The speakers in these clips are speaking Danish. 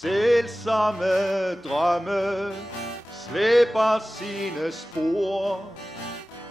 Selsomme drømme slæber sine spor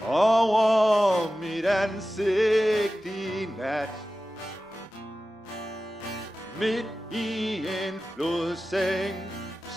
over mit ansigt i nat. Midt i en flodseng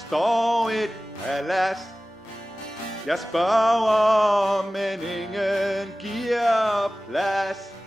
står et palads. Jeg spørger, men ingen giver plads.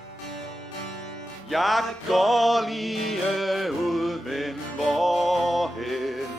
Jeg går lige ud, men hvorhen?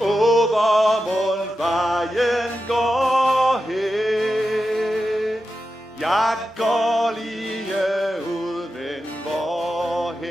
Over mundvejen går hen. Jeg går lige ud, men hvorhen?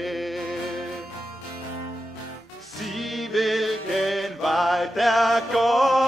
Sig hvilken vej der går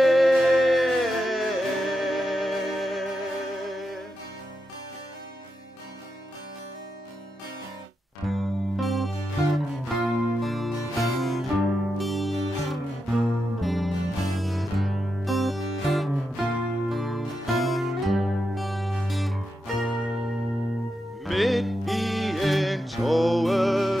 Midt i en tåge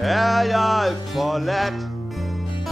er jeg forladt.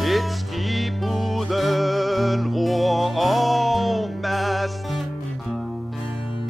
Et skib uden ror og mast.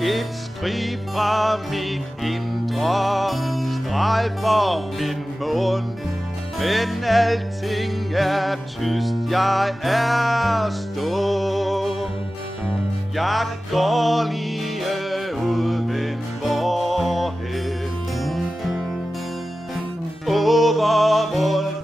Et skrig fra mit indre strejfer min mund. Men alting er tyst, jeg er stum. Jeg går lige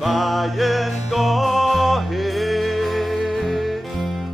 vejen går hen.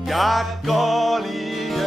Jeg går lige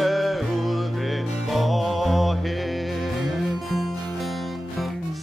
ud, men hvorhen?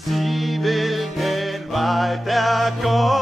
Sig hvilken vej der går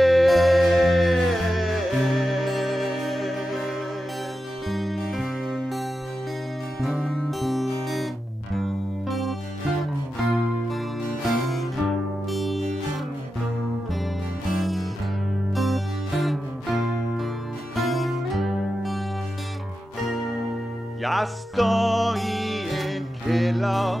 Jeg står i en kælder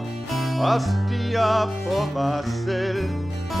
og stiger på mig selv.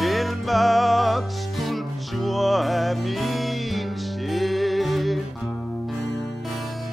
En mørk skulptur af min sjæl.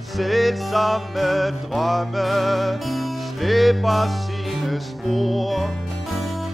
Sælsomme drømme slipper sine spor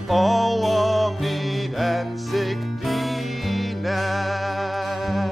over mit ansigt i nat.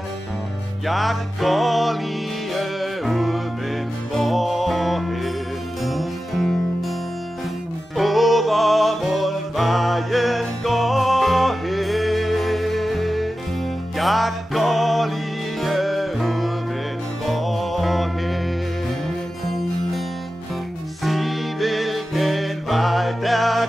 Jeg går lige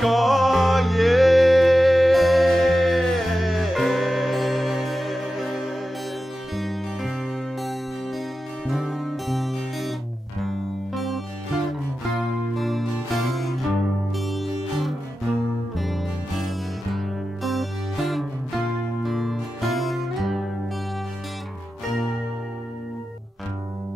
Go.